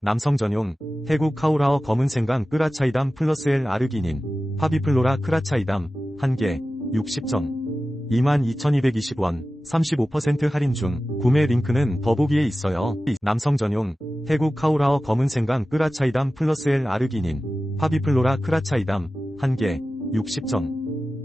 남성 전용 태국 카우라어 검은 생강 끄라차이담 플러스 L 아르기닌 파비플로라 크라차이담 1개 60정 22,220원 35% 할인 중 구매 링크는 더보기에 있어요. 남성 전용 태국 카우라어 검은 생강 끄라차이담 플러스 L 아르기닌 파비플로라 크라차이담 1개 60정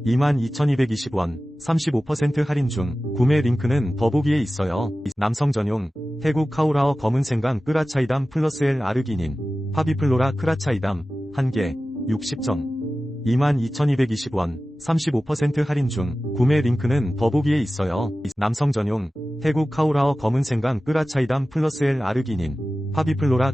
22,220원 35% 할인 중 구매 링크는 더보기에 있어요. 남성 전용 태국 카우라어 검은 생강 끄라차이담 플러스 L 아르기닌 파비플로라 크라차이담 1개 60정 22,220원 35% 할인 중 구매 링크는 더보기에 있어요. 남성 전용 태국 카우라어 검은 생강 끄라차이담 플러스 L 아르기닌 파비플로라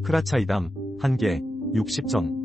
크라차이담 1개 60정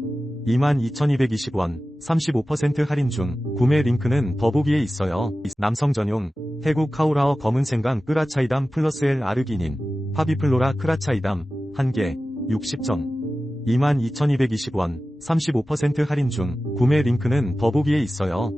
22,220원 35% 할인 중 구매 링크는 더보기에 있어요. 남성 전용 태국 카우라어 검은 생강 끄라차이담 플러스 L 아르기닌 파비플로라 크라차이담 1개 60정 22,220원 35% 할인 중 구매 링크는 더보기에 있어요.